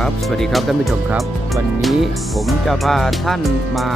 ครับ สวัสดีครับท่านผู้ชมครับ วันนี้ผมจะพาท่านมา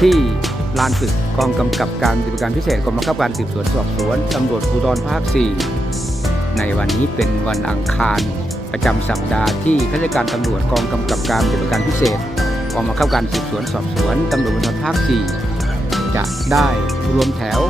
ที่ลานฝึกกองกำกับการปฏิบัติการพิเศษกองบังคับการสืบสวนสอบสวนตำรวจภูธรภาค 4 ในวันนี้เป็นวันอังคารประจำสัปดาห์ที่ข้าราชการตำรวจกองกำกับการปฏิบัติการพิเศษกองบังคับการสืบสวนสอบสวนตำรวจภูธรภาค 4 จะได้รวมแถว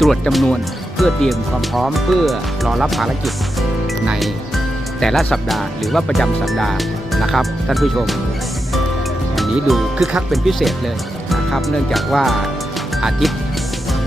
ตรวจจำนวนเพื่อเตรียมความพร้อมเพื่อรอรับภารกิจใน แต่ละสัปดาห์หรือว่าประจำสัปดาห์นะครับ ท่านผู้ชมวันนี้ดูคึกคักเป็นพิเศษเลยนะครับ เนื่องจากว่าอาทิตย์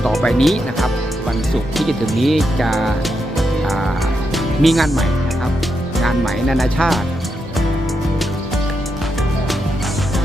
ต่อไปนี้นะครับ วันศุกร์ที่จะถึงนี้จะมีงานใหม่นะครับ งานใหม่นานาชาติ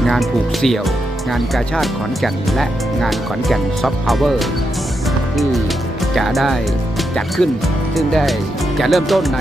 งานผูกเสี่ยว งานกาชาติขอนแก่นและงานขอนแก่นซอฟต์พาวเวอร์ที่จะได้จัดขึ้นซึ่งได้จะเริ่มต้นใน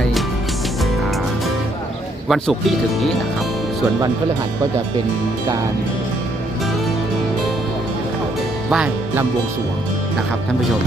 วันศุกร์ที่ถึงนี้นะครับ ส่วนวันพฤหัสก็จะเป็นการไหว้ลำวงสวงนะครับ ท่านผู้ชม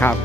ครับ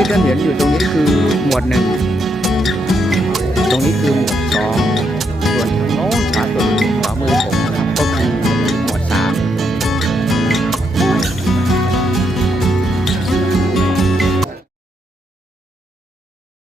ที่ท่านเห็นอยู่ตรงนี้คือหมวดหนึ่ง ตรงนี้คือหมวดสอง